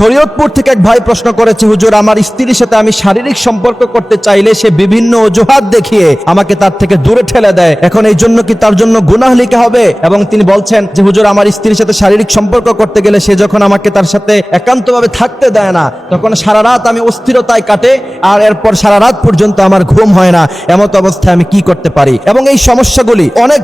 শরীয়তপুর থেকে এক ভাই প্রশ্ন করেছে, হুজুর, আমার স্ত্রীর সাথে আমি শারীরিক সম্পর্ক করতে চাইলে সে বিভিন্ন অজুহাত দেখিয়ে আমাকে তার থেকে দূরে ঠেলে দেয়। এখন এই জন্য কি তার জন্য গুনাহ লিখা হবে? এবং তিনি বলছেন যে, হুজুর, আমার স্ত্রীর সাথে শারীরিক সম্পর্ক করতে গেলে সে যখন আমাকে তার সাথে একান্তভাবে থাকতে দেয় না, তখন সারা রাত আমি অস্থিরতায় কাটে আর এরপর সারা রাত পর্যন্ত আমার ঘুম হয় না। এমত অবস্থায় আমি কি করতে পারি? এবং এই সমস্যাগুলি অনেক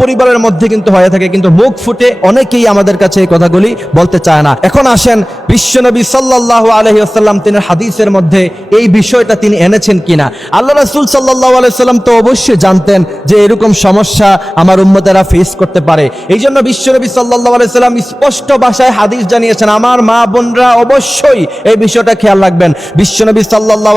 পরিবারের মধ্যে কিন্তু হয়ে থাকে, কিন্তু মুখ ফুটে অনেকেই আমাদের কাছে এই কথাগুলি বলতে চায় না। এখন আসেন বিশ্বনবী সাল্লাল্লাহু আলাইহি আসাল্লাম তিনি হাদিসের মধ্যে এই বিষয়টা তিনি এনেছেন কিনা? আল্লাহ রাসূল সাল্লাল্লাহু আলাইহি সাল্লাম তো অবশ্যই জানতেন যে এরকম সমস্যা আমার উম্মতেরা ফেস করতে পারে। এই জন্য বিশ্বনবী সাল্লাল্লাহু আলাইহি সাল্লাম স্পষ্ট ভাষায় হাদিস জানিয়েছেন, আমার মা বোনরা অবশ্যই এই বিষয়টা খেয়াল রাখবেন। বিশ্বনবী সাল্লাল্লাহু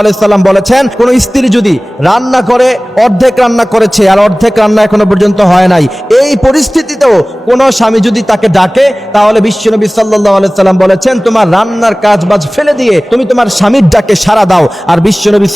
আলাইহি সাল্লাম বলেছেন, কোন স্ত্রী যদি রান্না করে, অর্ধেক রান্না করেছে, আর অর্ধেক রান্না এখনও পর্যন্ত হয় নাই, এই পরিস্থিতিতেও কোন স্বামী যদি তাকে ডাকে, তাহলে বিশ্বনবী সাল্লাল্লাহু আলাইহি সাল্লাম বলেছেন, তোমার রান্নার কাজ বাজ ফেলে দিয়ে তুমি তোমার স্বামীর ডাকে সাড়া দাও। আর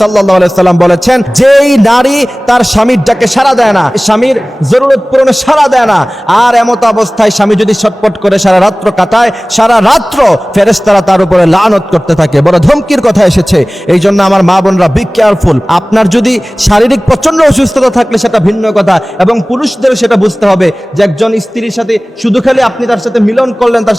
সাল্লাল্লাহু আলাইহি সাল্লাম বলেছেন, যেই নারী তার স্বামীর ডাকে সাড়া দেয় না, স্বামীর জরুরত পূরণে সাড়া দেয় না। আর এমত অবস্থায় স্বামী যদি ছটপট করে সারা রাত্র কাটায়, সারা রাত্র ফেরেশতারা তার উপরে লানত করতে থাকে। বড় ধমকির কথা এসেছে। এই জন্য আমার মা বোনরা বি কেয়ারফুল আপনার যদি শারীরিক প্রচণ্ড অসুস্থতা থাকলে সেটা ভিন্ন কথা, এবং পুরুষদের সেটা বুঝতে হবে যে একজন স্ত্রীর সাথে শুধু খালি আপনি তার সাথে মিলন করলেন, তার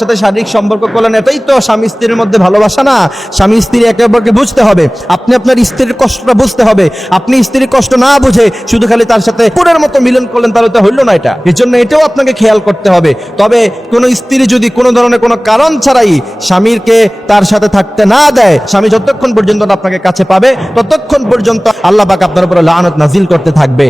সাথে শারীরিক সম্পর্ক করলেন, এটাই তো স্বামী স্ত্রীর মধ্যে ভালোবাসা না, স্বামী স্ত্রী একে অপরকে বুঝতে হবে। আপনি আপনার স্ত্রীর কষ্টটা বুঝতে হবে। আপনি স্ত্রীর কষ্ট না বুঝে শুধু খালি তার সাথে পুরের মতো মিলন করলেন, তাহলে তো হইল না এটা। এর জন্য এটাও আপনাকে খেয়াল করতে হবে। তবে কোন স্ত্রী যদি কোনো ধরনের কোনো কারণ ছাড়াই স্বামীরকে তার সাথে থাকতে না দেয়, স্বামী যতক্ষণ পর্যন্ত আপনাকে কাছে পাবে, ততক্ষণ পর্যন্ত আল্লাহ পাক আপনার উপরে লানত নাজিল করতে থাকবে।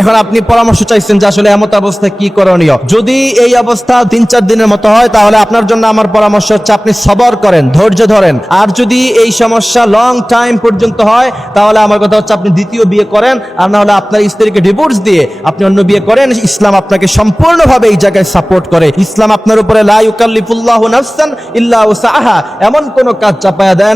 এখন আপনি পরামর্শ চাইছেন যে আসলে এমত অবস্থায় কি করণীয়? যদি এই অবস্থা তিন চার দিনের মতো হয়, তাহলে আপনার জন্য আমার পরামর্শ হচ্ছে আপনি সবর করেন, ধৈর্য ধরেন। আর যদি এই সমস্যা লং টাইম পর্যন্ত হয়, তাহলে আমার কথা হচ্ছে আপনি দ্বিতীয় বিয়ে করেন, আর না হলে আপনার স্ত্রীকে ডিভোর্স দিয়ে আপনি অন্য বিয়ে করেন। ইসলাম আপনাকে সম্পূর্ণভাবে এই জায়গায় সাপোর্ট করে। ইসলাম আপনার উপরে লা ইউকাল্লিফুল্লাহু নাফসান ইল্লা উসাহা এমন কোন কাজ চাপায়া দেয়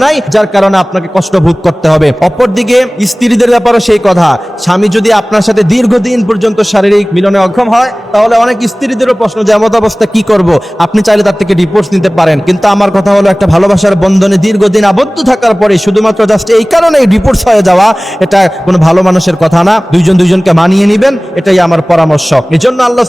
নাই, যার কারণে আপনাকে কষ্ট ভোগ করতে হবে। অপরদিকে স্ত্রীদের ব্যাপারও সেই কথা। স্বামী যদি আপনার সাথে দীর্ঘদিন পর্যন্ত শারীরিক মিলনে অক্ষম হয়, তাহলে অনেক স্ত্রীদেরও প্রশ্ন যে, এমত অবস্থা কি করব? আপনি চাইলে তার থেকে ডিভোর্স নিতে পারেন। কিন্তু আমার কথা হলো, একটা ভালোবাসার বন্ধনে দীর্ঘদিন আবদ্ধ থাকার পরে শুধুমাত্র জাস্ট এই কারণে ডিভোর্স হয়ে যাওয়া, এটা কোনো ভালো মানুষের কথা না। দুইজন দুইজনকে মানিয়ে নেবেন, এটাই আমার পরামর্শ। এজন্য আল্লাহ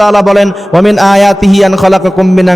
তাআলা বলেন মিন মিন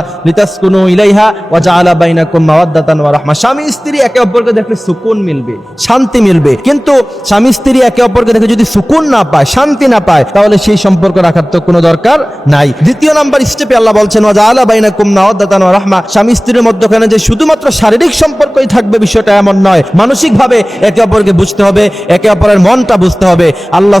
লিতাসকুনু ইলাইহা ওয়া রাহমা স্বামী স্ত্রী একে অপরকে দেখলে সুকুন মিলবে, শান্তি মিলবে। কিন্তু স্বামী স্ত্রী একে অপরকে দেখে যদি সুকুন না পায়, শান্তি না পায়, তাহলে সেই সম্পর্ক রাখার তো কোনো দরকার নাই। দ্বিতীয় নাম্বার স্টেপে আল্লাহ বলছেন, ওয়া জাআলা বাইনাকুম মাওয়াদ্দাতান ওয়া রাহমা স্বামী স্ত্রীর মধ্যখানে যে শুধুমাত্র শারীরিক সম্পর্কই থাকবে বিষয়টা এমন নয়, মানসিকভাবে একে অপরকে বুঝতে হবে, একে অপরের মনটা বুঝতে হবে। আল্লাহ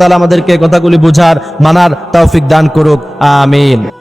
তাআলা আমাদেরকে কথাগুলি বুঝার, মানার তৌফিক দান করুক, আমিন।